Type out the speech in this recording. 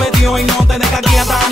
metido y no te deja quieta.